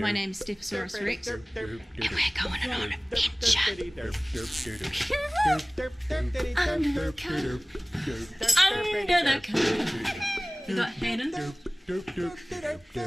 My name's Stephasaurus Rex, and we're going on an adventure. Under the coat. Under the coat. We got Hayden.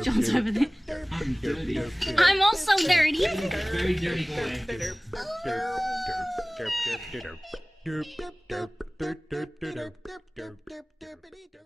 John's over there. I'm dirty. I'm also dirty. Very dirty boy.